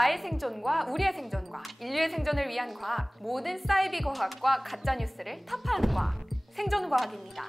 나의 생존과 우리의 생존과 인류의 생존을 위한 과학, 모든 사이비 과학과 가짜 뉴스를 타파하는 과학, 생존과학입니다.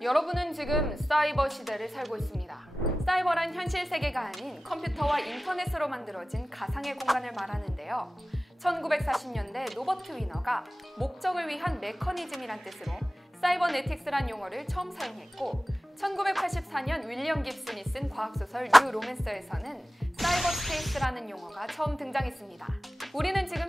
여러분은 지금 사이버 시대를 살고 있습니다. 사이버란 현실 세계가 아닌 컴퓨터와 인터넷으로 만들어진 가상의 공간을 말하는데요. 1940년대 노버트 위너가 목적을 위한 메커니즘이란 뜻으로 사이버네틱스란 용어를 처음 사용했고 1984년 윌리엄 깁슨이 쓴 과학소설 Neuromancer에서는 사이버 스페이스라는 용어가 처음 등장했습니다. 우리는 지금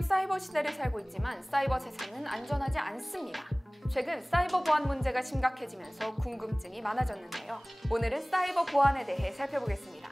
사이버 시대를 살고 있지만 사이버 세상은 안전하지 않습니다. 최근 사이버 보안 문제가 심각해지면서 궁금증이 많아졌는데요. 오늘은 사이버 보안에 대해 살펴보겠습니다.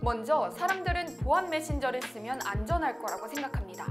먼저 사람들은 보안 메신저를 쓰면 안전할 거라고 생각합니다.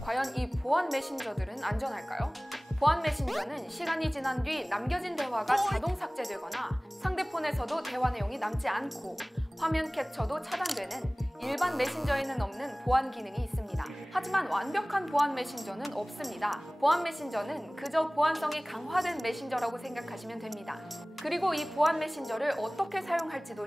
과연 이 보안 메신저들은 안전할까요? 보안 메신저는 시간이 지난 뒤 남겨진 대화가 자동 삭제되거나 상대폰에서도 대화 내용이 남지 않고 화면 캡처도 차단되는 일반 메신저에는 없는 보안 기능이 있습니다. 하지만 완벽한 보안 메신저는 없습니다. 보안 메신저는 그저 보안성이 강화된 메신저라고 생각하시면 됩니다. 그리고 이 보안 메신저를 어떻게 사용할지도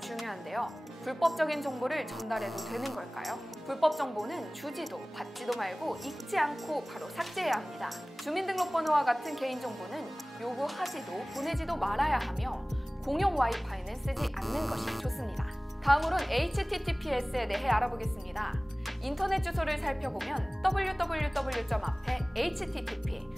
중요한데요. 불법적인 정보를 전달해도 되는 걸까요? 불법 정보는 주지도 받지도 말고 읽지 않고 바로 삭제해야 합니다. 주민등록번호와 같은 개인정보는 요구하지도 보내지도 말아야 하며 공용 와이파이는 쓰지 않는 것이 좋습니다. 다음으로는 HTTPS에 대해 알아보겠습니다. 인터넷 주소를 살펴보면 www. 앞에 http,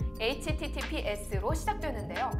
https로 시작되는데요.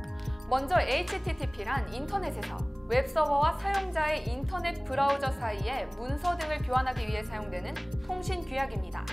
먼저 HTTP란 인터넷에서 웹서버와 사용자의 인터넷 브라우저 사이에 문서 등을 교환하기 위해 사용되는 통신 규약입니다.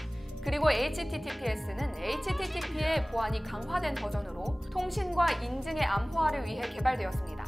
그리고 HTTPS는 HTTP의 보안이 강화된 버전으로 통신과 인증의 암호화를 위해 개발되었습니다.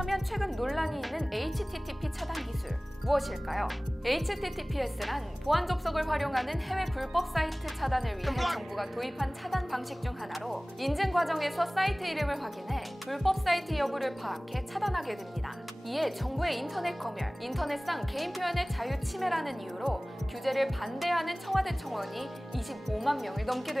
그렇다면 최근 논란이 있는 HTTP 차단 기술 무엇일까요? HTTPS란 보안 접속을 활용하는 해외 불법 사이트 차단을 위해 정부가 도입한 차단 방식 중 하나로 인증 과정에서 사이트 이름을 확인해 불법 사이트 여부를 파악해 차단하게 됩니다. 이에 정부의 인터넷 검열, 인터넷상 개인 표현의 자유 침해라는 이유로 규제를 반대하는 청와대 청원이 25만 명을 넘기도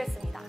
했습니다.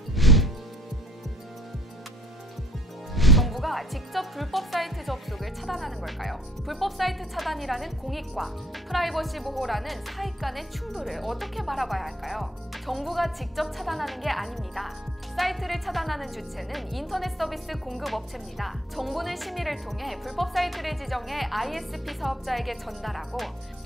정부가 직접 불법 사이트 접속을 차단하는 걸까요? 불법 사이트 차단이라는 공익과 프라이버시 보호라는 사익 간의 충돌을 어떻게 바라봐야 할까요? 정부가 직접 차단하는 게 아닙니다. 사이트를 차단하는 주체는 인터넷 서비스 공급 업체입니다. 정부는 심의를 통해 불법 사이트를 지정해 ISP 사업자에게 전달하고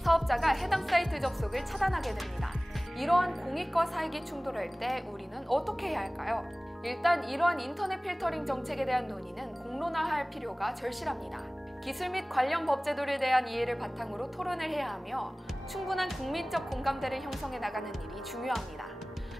사업자가 해당 사이트 접속을 차단하게 됩니다. 이러한 공익과 사익이 충돌할 때 우리는 어떻게 해야 할까요? 일단 이러한 인터넷 필터링 정책에 대한 논의는 공론화할 필요가 절실합니다. 기술 및 관련 법 제도를 대한 이해를 바탕으로 토론을 해야 하며 충분한 국민적 공감대를 형성해 나가는 일이 중요합니다.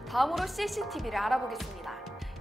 다음으로 CCTV를 알아보겠습니다.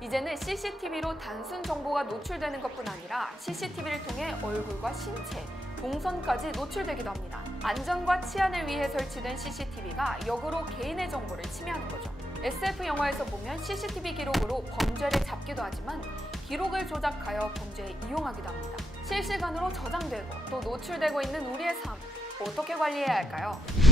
이제는 CCTV로 단순 정보가 노출되는 것뿐 아니라 CCTV를 통해 얼굴과 신체, 동선까지 노출되기도 합니다. 안전과 치안을 위해 설치된 CCTV가 역으로 개인의 정보를 침해하는 거죠. SF 영화에서 보면 CCTV 기록으로 범죄를 잡기도 하지만 기록을 조작하여 범죄에 이용하기도 합니다. 실시간으로 저장되고 또 노출되고 있는 우리의 삶 어떻게 관리해야 할까요?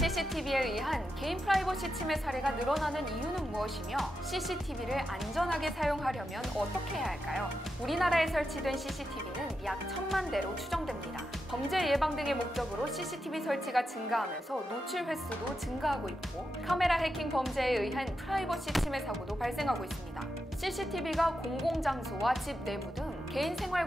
CCTV에 의한 개인 프라이버시 침해 사례가 늘어나는 이유는 무엇이며 CCTV를 안전하게 사용하려면 어떻게 해야 할까요? 우리나라에 설치된 CCTV는 약 천만 대로 추정됩니다. 범죄 예방 등의 목적으로 CCTV 설치가 증가하면서 노출 횟수도 증가하고 있고 카메라 해킹 범죄에 의한 프라이버시 침해 사고도 발생하고 있습니다. CCTV가 공공장소와 집 내부 등 개인 생활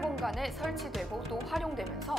공간에 설치되고 또 활용되면서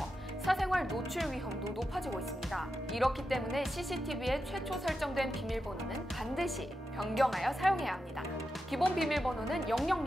사생활 노출 위험도 높아지고 있습니다. 이렇기 때문에 CCTV의 최초 설정된 비밀번호는 반드시 변경하여 사용해야 합니다. 기본 비밀번호는 0000,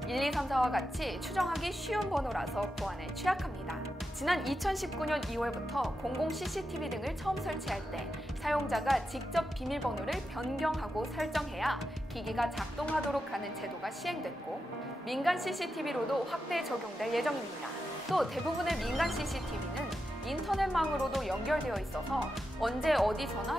1234와 같이 추정하기 쉬운 번호라서 보안에 취약합니다. 지난 2019년 2월부터 공공 CCTV 등을 처음 설치할 때 사용자가 직접 비밀번호를 변경하고 설정해야 기기가 작동하도록 하는 제도가 시행됐고 민간 CCTV로도 확대 적용될 예정입니다. 또 대부분의 민간 CCTV는 인터넷망으로도 연결되어 있어서 언제 어디서나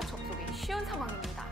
접속이 쉬운 상황입니다.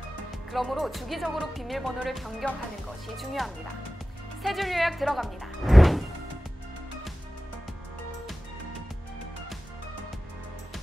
그러므로 주기적으로 비밀번호를 변경하는 것이 중요합니다. 세 줄 요약 들어갑니다.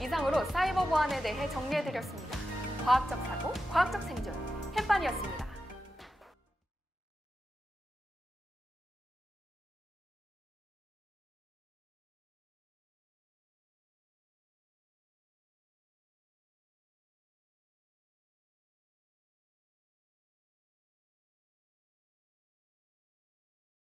이상으로 사이버 보안에 대해 정리해드렸습니다. 과학적 사고, 과학적 생존, 햇반이었습니다.